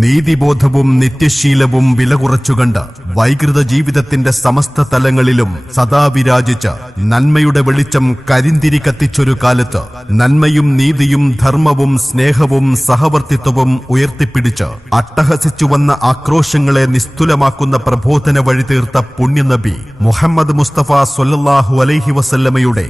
നീതിബോധവും നിത്യശീലവും വില കുറച്ചുകണ്ട് വൈകൃത ജീവിതത്തിന്റെ സമസ്ത തലങ്ങളിലും സദാ വിരാജിച്ച് നന്മയുടെ വെളിച്ചം കരിന്തിരി കത്തിച്ചൊരു കാലത്ത് നന്മയും നീതിയും ധർമ്മവും സ്നേഹവും സഹവർത്തിത്വവും ഉയർത്തിപ്പിടിച്ച് അട്ടഹസിച്ചു വന്ന ആക്രോശങ്ങളെ നിസ്തുലമാക്കുന്ന പ്രബോധന വഴി തീർത്ത പുണ്യനബി മുഹമ്മദ് മുസ്തഫ സൊല്ലാഹു അലൈഹി വസല്ലമയുടെ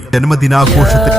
ജന്മദിനാഘോഷത്തിൽ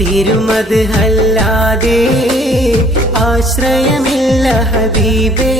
തിരുമത് അല്ലാതെ ആശ്രയമില്ല ഹബീബേ.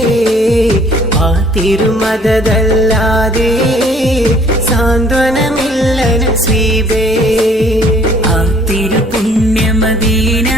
ആ തിരുമതല്ലാതെ സാന്ത്വനമില്ല നസീബേ. ആ തിരുപുണ്യമദീന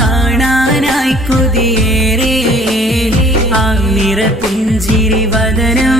കാണാനായി കൊതിയേറെ. ആ നിറപുഞ്ചിരി വദനം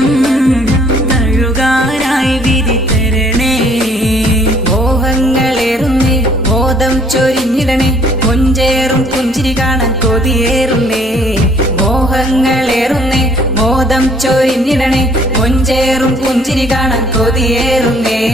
ചൊരിഞ്ഞിടണേ. കൊഞ്ചേറും പുഞ്ചിരി കാണാൻ കൊതിയേറുന്നേ. മോഹങ്ങളേറുന്നേ. മോദം ചൊരിഞ്ഞിടണേ. കൊഞ്ചേറും പുഞ്ചിരി കാണാൻ കൊതിയേറുന്നേ.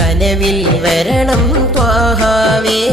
കനവിൽ വരണം ത്വാഹാവേ.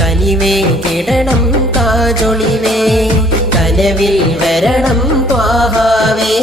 കനിവേ കിടണം താജൊളിവേ കനവിൽ വരണം ത്വാഹാവേ.